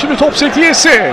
Şimdi top sekti Yesi.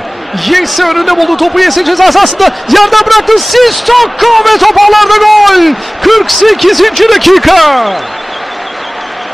Yesi önünde buldu topu Yesi ceza sahasında yerden bıraktı Sissoko ve top gol. 48. dakika.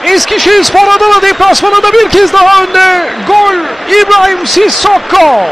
Eskişehir Spor Adana deplasmanında bir kez daha önde. Gol İbrahim Sissoko.